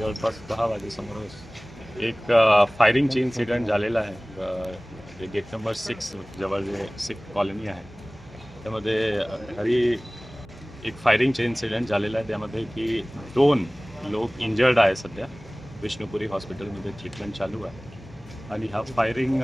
जवळपास दहा वाजेसमोर एक फायरिंगचे इन्सिडेंट झालेला आहे. गेट नंबर सिक्स जवळ जे सिक्स कॉलनी आहे. त्यामध्ये हरी एक फायरिंगचे इन्सिडेंट झालेला आहे. त्यामध्ये की दोन लोक इंजर्ड आहे सध्या. विष्णुपुरी हॉस्पिटलमध्ये ट्रीटमेंट चालू आहे. आणि हा फायरिंग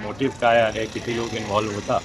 मोटिव्ह काय आहे किती लोक इन्व्हॉल्व्ह होता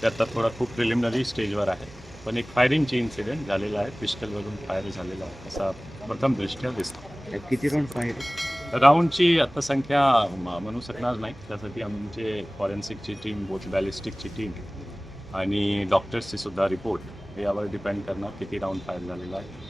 ते आता थोडा खूप प्रिलिमिनरी स्टेजवर आहे. पण एक फायरिंगची इन्सिडेंट झालेला आहे. पिस्टलवरून फायर झालेला आहे. असा प्रथम दृष्ट्या दिसतो. किती राऊंड फायर राऊंडची आता संख्या म्हणू शकणार नाही. त्यासाठी आमचे फॉरेन्सिकची टीम बोथ बॅलिस्टिकची टीम आणि डॉक्टर्सचे सुद्धा रिपोर्ट यावर डिपेंड करणार किती राऊंड फायर झालेला आहे.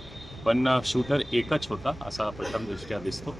पण शूटर एकच होता असा प्रथम दृष्ट्या दिसतो.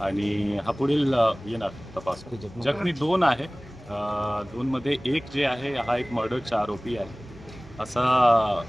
आणि हा पुढील येणार तपास. जखमी दोन आहे दोनमध्ये एक जे आहे हा एक मर्डरचा आरोपी आहे. असा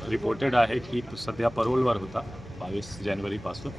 रिपोर्टेड आहे की तो सध्या परोलवर होता बावीस जानेवारीपासून.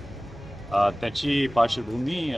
त्याची पार्श्वभूमी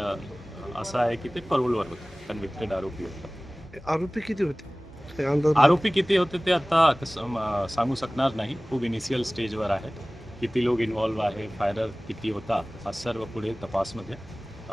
असा आहे की ते परोलवर होतं कन्व्हिक्टेड आरोपी होता. आरोपी किती होते? आरोपी किती होते ते आता सांगू शकणार नाही. खूप इनिशियल स्टेजवर आहे किती लोक इन्व्हॉल्व आहे फायरर किती होता हा सर्व पुढे तपासमध्ये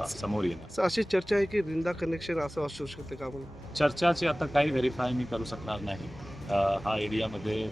समोर येणार. अशी चर्चा आहे की रिंदा कनेक्शन असं असू शकते का म्हणून? चर्चाचे आता काही व्हेरीफाय मी करू शकणार नाही. हा एरियामध्ये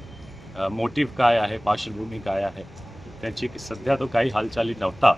मोटिव्ह काय आहे पार्श्वभूमी काय आहे त्याची सध्या तो काही हालचाली नव्हता.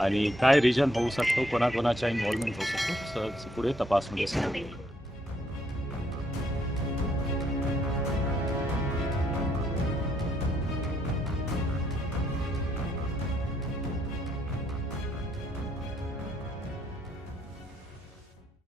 आणि काय रिजन होऊ शकतो कोणाकोणाचा इन्व्हॉल्वमेंट होऊ शकतो पुढे तपासमध्ये म्हणजे समोर